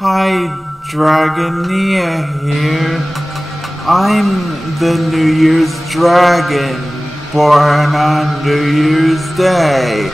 Hi, Dragonia here. I'm the New Year's Dragon, born on New Year's Day.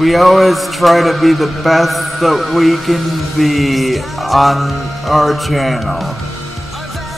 We always try to be the best that we can be on our channel.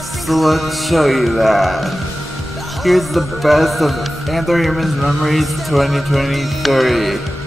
So let's show you that. Here's the best of Anthro Humans Memories 2023.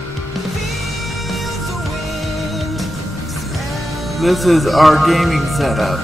This is our gaming setup.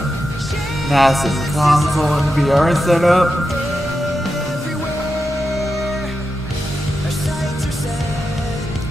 NAS and console and VR setup.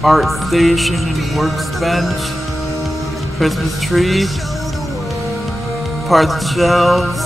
Art station and workbench. Christmas tree. Parts shelves.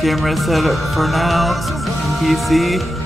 Camera setup for now. PC.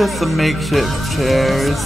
Just some makeshift chairs.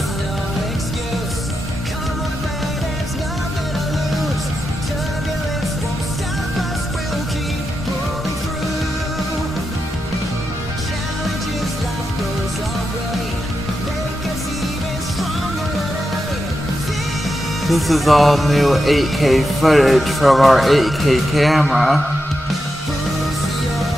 This is all new 8K footage from our 8K camera.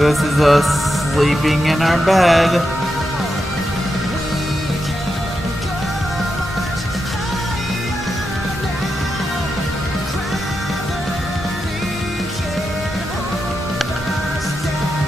This is us sleeping in our bed.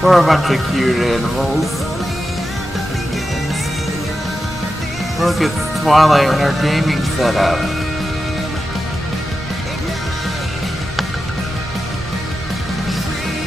We're a bunch of cute animals. Look, it's Twilight in our gaming setup.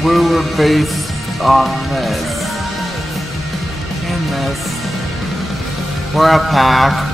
We were based on this. And this. We're a pack.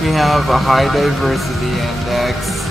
We have a high diversity index.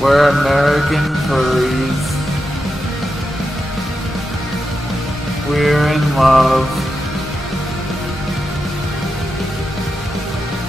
We're American furries. We're in love.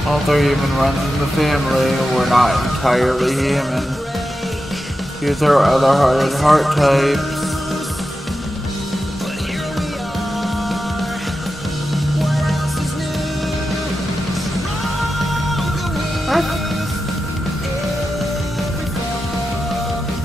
All three human runs in the family. We're not entirely human. Here's our other hearted heart types.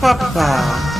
Papa.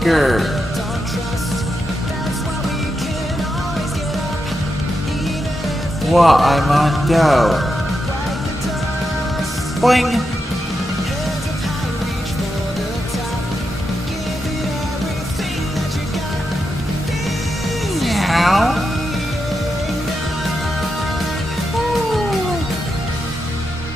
Grr. What I'm on dough. Boing.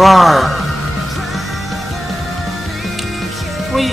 Bar. Sweet.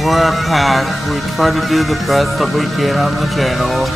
We're pack. We try to do the best that we can on the channel.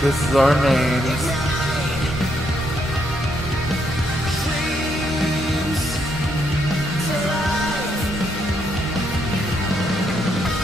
This is our names.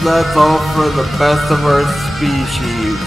That's all for the best of our species.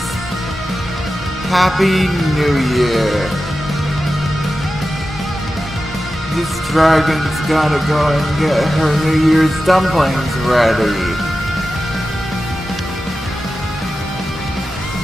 Happy New Year. This dragon's gotta go and get her New Year's dumplings ready.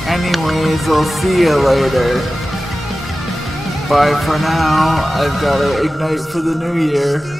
Anyways, I'll see you later. Bye for now. I've gotta ignite for the new year.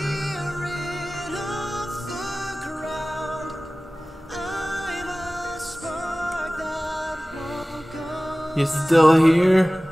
You still here?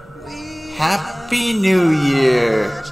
Happy New Year!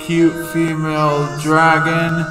Cute female dragon.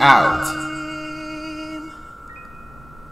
Out.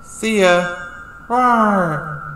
See ya. Rawr.